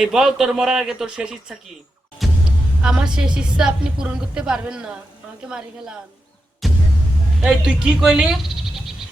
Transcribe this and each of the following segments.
এই বল তোর মরার আগে তোর শেষ ইচ্ছা কি? আমার শেষ ইচ্ছা আপনি পূরণ করতে পারবেন না। আমাকে মারি ফেলান। এই তুই কি কইলি?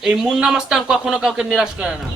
এই মুন্না মাস্টার কখনো কাউকে নিরাশ করে না।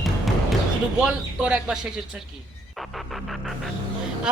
শুধু বল তোর একবার শেষ ইচ্ছা কি?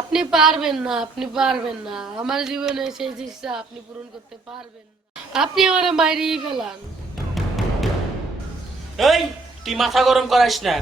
আপনি পারবেন না আপনি পারবেন না। আমার জীবনে শেষ ইচ্ছা আপনি পূরণ করতে পারবেন না। আপনি আমার মারিয়ে ফেলান। এই তুই মাথা গরম করাস না।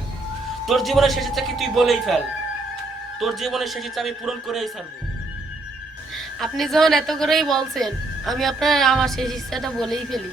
তোর জীবনের শেষ ইচ্ছা কি তুই বলেই ফেল। তোর জীবনের শেষ ইচ্ছা আমি পূরণ করেই ছাড়বো। আপনি যখন এত করেই বলছেন আমি আপনার আমার শেষ ইচ্ছাটা বলেই ফেলি।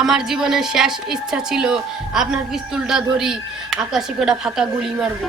আমার জীবনের শেষ ইচ্ছা ছিল আপনার পিস্তুলটা ধরি আকাশে কোটা ফাঁকা গুলি মারবো।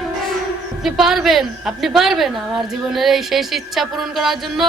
আপনি পারবেন আপনি পারবেন আমার জীবনের এই শেষ ইচ্ছা পূরণ করার জন্য।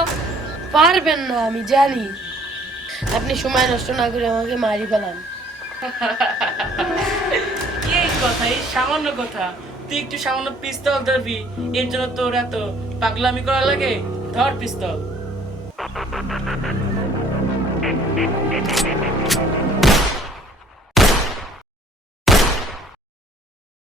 পারবেন না আমি জানি। আপনি সময় নষ্ট না করে আমাকে মারি ফেলান। কি এই কথা এই সামান্য কথা। তুই একটু সামান্য পিস্তল ধরবি। এর জন্য তোর এত পাগলামি করা লাগে? ধর পিস্তল।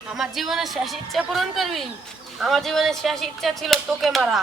আমার জীবনের শেষ ইচ্ছা পূরণ করবি? আমার জীবনের শেষ ইচ্ছা ছিল তোকে মারা।